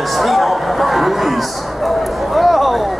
on his feet Ruiz. Oh.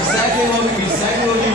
Exactly what we exactly what we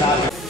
want.